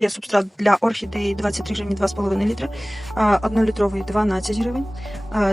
Є субстрат для орхідеї 23 гривні 2,5 літра, 1-літровий 12 гривень.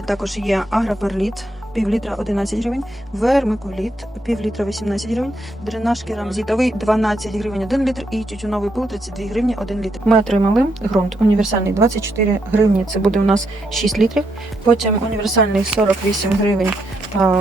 Також є агроперліт, пів літра 11 гривень, вермикуліт, пів літра 18 гривень, дренаж керамзитовий 12 гривень 1 літр і тютюновий пил 32 гривні 1 літр. Ми отримали ґрунт універсальний 24 гривні, це буде у нас 6 літрів. Потім універсальний 48 гривень,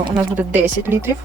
у нас буде 10 літрів.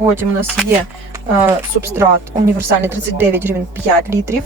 Потім у нас є е, субстрат універсальний 39 гривень 5 літрів.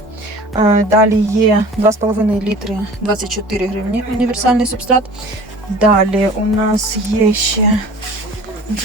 Е, Далі є 2,5 літри 24 гривні універсальний субстрат. Далі у нас є ще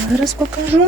зараз покажу.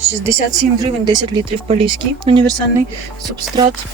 67 гривень 10 літрів поліський універсальний субстрат.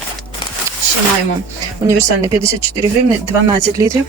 Ще маємо універсальний 54 гривні 12 літрів.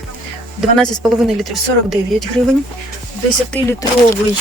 12,5 літрів 49 гривень. 10-літровий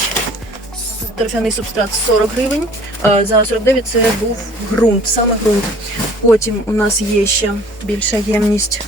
торфяний субстрат 40 гривень. Е, За 49 це був ґрунт, саме ґрунт. Потім у нас є ще більша ємність.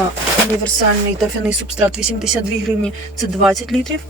е, Універсальний торфяний субстрат 82 гривні, це 20 літрів.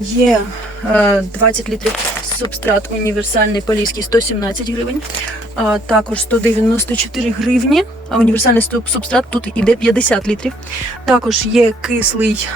Є е, 20 літрів субстрат універсальний поліський 117 гривень. А також 194 гривні. А універсальний субстрат тут іде 50 літрів. Також є кислий,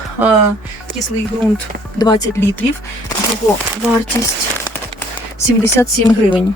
кислий ґрунт 20 літрів. Його вартість 77 гривень.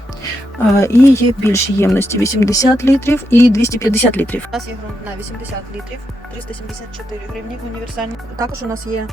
І є більші ємності 80 літрів і 250 літрів. У нас є ґрунт на 80 літрів, 374 гривні універсальний. Також у нас є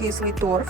кислий торф.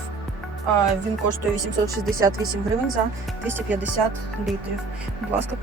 Він коштує 868 гривень за 250 літрів. Будь ласка,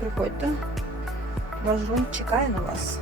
приходьте. Ваш ґрунт чекає на вас.